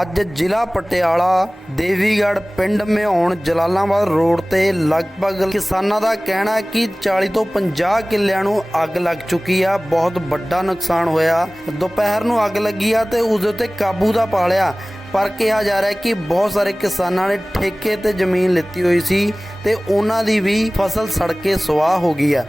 ਅੱਜ ਜ਼ਿਲ੍ਹਾ ਪਟਿਆਲਾ, ਦੇਵੀਗੜ੍ਹ, ਪਿੰਡ ਮਿਉਣ ਜਲਾਲਾਬਾਦ ਰੋਡ ਤੇ ਲਗਭਗ ਕਿਸਾਨਾਂ ਦਾ ਕਹਿਣਾ ਹੈ ਕਿ 40 ਤੋਂ 50 ਕਿੱਲਿਆਂ ਨੂੰ ਅੱਗ ਲੱਗ ਚੁੱਕੀ ਆ, ਬਹੁਤ ਵੱਡਾ ਨੁਕਸਾਨ ਹੋਇਆ। ਦੁਪਹਿਰ ਨੂੰ ਅੱਗ ਲੱਗੀ ਆ ਤੇ ਉਸ ਦੇ ਉੱਤੇ ਕਾਬੂ ਦਾ ਪਾ ਲਿਆ, ਪਰ ਕਿਹਾ ਜਾ ਰਿਹਾ ਕਿ ਬਹੁਤ ਸਾਰੇ ਕਿਸਾਨਾਂ ਨੇ ਠੇਕੇ ਤੇ ਜ਼ਮੀਨ ਲਿੱਤੀ ਹੋਈ ਸੀ ਤੇ ਉਹਨਾਂ ਦੀ ਵੀ ਫਸਲ ਸੜ ਕੇ ਸੁਆਹ ਹੋ ਗਈ ਆ।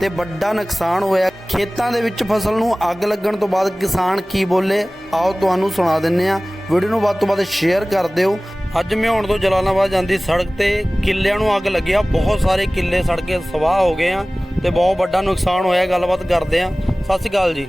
ਤੇ ਵੱਡਾ ਨੁਕਸਾਨ ਹੋਇਆ। ਖੇਤਾਂ ਦੇ ਵਿੱਚ ਫਸਲ ਨੂੰ ਅੱਗ ਲੱਗਣ ਤੋਂ ਬਾਅਦ ਕਿਸਾਨ ਕੀ ਬੋਲੇ? ਆਓ ਤੁਹਾਨੂੰ ਸੁਣਾ ਦਿੰਨੇ ਆ ਵੀਡੀਓ ਨੂੰ ਵੱਧ ਤੋਂ ਵੱਧ ਸ਼ੇਅਰ ਕਰ ਦਿਓ। ਅੱਜ ਮਿਆਉਣ ਤੋਂ ਜਲਾਲਾਬਾਦ ਜਾਂਦੀ ਸੜਕ ਤੇ ਕਿੱਲਿਆਂ ਨੂੰ ਅੱਗ ਲੱਗਿਆ ਬਹੁਤ ਸਾਰੇ ਕਿੱਲੇ ਸੜ ਕੇ ਸਵਾਹ ਹੋ ਗਏ ਆ ਤੇ ਬਹੁਤ ਵੱਡਾ ਨੁਕਸਾਨ ਹੋਇਆ। ਗੱਲਬਾਤ ਕਰਦੇ ਆ। ਸਤਿ ਸ਼੍ਰੀ ਅਕਾਲ ਜੀ।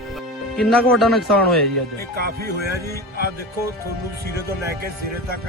ਕਿੰਨਾ ਕੁ ਵੱਡਾ ਨੁਕਸਾਨ ਹੋਇਆ ਜੀ ਅੱਜ? ਇਹ ਕਾਫੀ ਹੋਇਆ ਜੀ। ਆ ਦੇਖੋ ਤੁਹਾਨੂੰ ਸਿਰੇ ਤੋਂ ਲੈ ਕੇ ਸਿਰੇ ਤੱਕ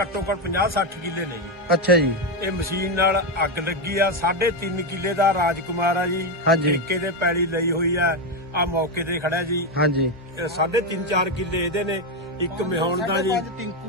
ਘੱਟੋ ਘੱਟ 50 60 ਕਿੱਲੇ ਨੇ ਜੀ। ਅੱਛਾ ਜੀ। ਇਹ ਮਸ਼ੀਨ ਨਾਲ ਅੱਗ ਲੱਗੀ ਆ। 3.5 ਕਿੱਲੇ ਦਾ ਰਾਜਕੁਮਾਰ ਆ ਜੀ। ਠੇਕੇ ਦੇ ਪੈਲੀ ਲਈ ਹੋਈ ਆ। ਆ ਮੌਕੇ ਤੇ ਖੜਾ ਜੀ। ਹਾਂਜੀ। ਇਹ ਸਾਢੇ ਤਿੰਨ 4 ਕਿੱਲੇ ਇਹਦੇ ਨੇ। ਇੱਕ ਮਿਹਾਉਣ ਦਾ ਜੀ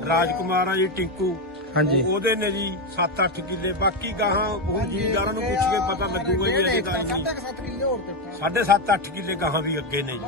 ਰਾਜਕੁਮਾਰ ਆ ਜੀ ਟਿੰਕੂ। ਹਾਂਜੀ। ਉਹਦੇ ਨੇ ਜੀ 7-8 ਕਿੱਲੇ। ਬਾਕੀ ਗਾਹਾਂ ਹੁਣ ਜ਼ਿਮੀਦਾਰਾਂ ਨੂੰ ਪੁੱਛ ਕੇ ਪਤਾ ਲੱਗੂਗਾ ਜੀ ਅਸੀਂ ਤਾਂ ਜੀ। ਸਾਢੇ 7-8 ਕਿੱਲੇ ਗਾਹਾਂ ਵੀ ਅੱਗੇ ਨੇ ਜੀ।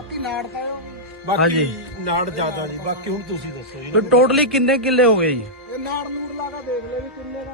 ਬਾਕੀ। ਨਾੜ ਜ਼ਿਆਦਾ ਜੀ। ਬਾਕੀ ਹੁਣ ਤੁਸੀਂ ਦੱਸੋ ਜੀ। ਟੋਟਲੀ ਕਿੰਨੇ ਕਿੱਲੇ ਹੋ ਗਏ ਜੀ?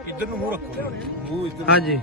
ਇੱਧਰ ਨੂੰ ਮੂੰਹ ਰੱਖੋ ਮੂੰਹ ਇੱਧਰ ਹਾਂਜੀ।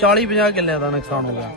40 50 ਕਿੱਲਿਆਂ ਦਾ। ਨੁਕਸਾਨ ਹੋ ਗਿਆ।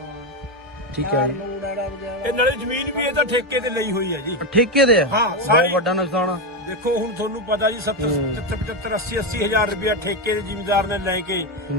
ਠੀਕ ਹੈ ਜੀ। ਇਹ ਨਾਲੇ ਜ਼ਮੀਨ ਵੀ ਇਹ ਤਾਂ ਠੇਕੇ ਤੇ ਲਈ ਹੋਈ ਹੈ ਜੀ। ਠੇਕੇ ਦੇ ਹਾਂ, ਬਹੁਤ ਵੱਡਾ ਨੁਕਸਾਨ ਦੇਖੋ ਹੁਣ ਤੁਹਾਨੂੰ ਪਤਾ ਜੀ 70 75 80 ਹਜ਼ਾਰ ਰੁਪਇਆ ਠੇਕੇ ਦੇ ਜ਼ਿਮੀਂਦਾਰ ਨੇ ਲੈ ਕੇ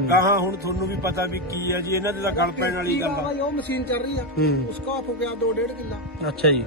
ਗਾਹਾਂ ਹੁਣ ਤੁਹਾਨੂੰ ਵੀ ਪਤਾ ਵੀ ਕੀ ਹੈ ਜੀ ਇਹਨਾਂ ਦੇ ਤਾਂ ਗਲ ਪੈਣ ਵਾਲੀ ਗੱਲ ਆ। ਉਹ ਮਸ਼ੀਨ ਚੱਲ ਰਹੀ ਆ। ਹੂੰ। ਉਸਕਾ ਹੋ ਗਿਆ 2.5 ਕਿੱਲਾ। ਅੱਛਾ ਜੀ।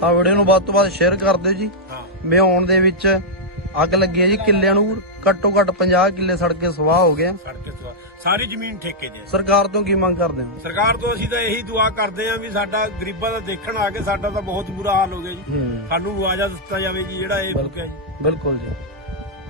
ਤਾਂ ਵੀਡੀਓ ਨੂੰ ਵੱਧ ਤੋਂ ਵੱਧ ਸ਼ੇਅਰ ਕਰ ਦਿਓ ਜੀ। ਹਾਂ। ਮਿਆਉਣ ਦੇ ਵਿੱਚ ਅੱਗ ਲੱਗੀ ਹੈ ਜੀ ਕਿੱਲਿਆਂ ਨੂੰ ਘੱਟੋ ਘੱਟ 50 ਕਿੱਲੇ ਸੜ ਕੇ ਸਵਾਹ ਹੋ ਗਿਆ। ਸੜਕੇ ਤੋਂ ਸਾਰੀ ਜ਼ਮੀਨ ਠੇਕੇ ਦੀ ਸਰਕਾਰ ਤੋਂ ਕੀ ਮੰਗ ਕਰਦੇ ਹੋ? ਸਰਕਾਰ ਤੋਂ ਅਸੀਂ ਤਾਂ ਇਹੀ ਦੁਆ ਕਰਦੇ ਹਾਂ ਵੀ ਸਾਡਾ ਗਰੀਬਾਂ ਦਾ ਦੇਖਣ ਆ ਕੇ ਸਾਡਾ ਤਾਂ ਬਹੁਤ ਬੁਰਾ ਹਾਲ ਹੋ ਗਿਆ ਜੀ। ਹੂੰ। ਸਾਨੂੰ ਮੁਆਵਜ਼ਾ ਦਿੱਤਾ ਜਾਵੇ ਜੀ ਜਿਹੜਾ ਇਹ ਰੁਕਿਆ ਜੀ। ਬਿਲਕੁਲ ਜੀ।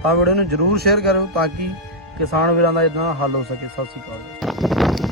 ਤਾਂ ਵੀਡੀਓ ਨੂੰ ਜਰੂਰ ਸ਼ੇਅਰ ਕਰਿਓ ਤਾਂ ਕਿ ਕਿਸਾਨ ਵੀਰਾਂ ਦਾ ਇਦਾਂ ਹੱਲ ਹੋ ਸਕੇ। ਸਤਿ ਸ਼੍ਰੀ ਅਕਾਲ ਜੀ।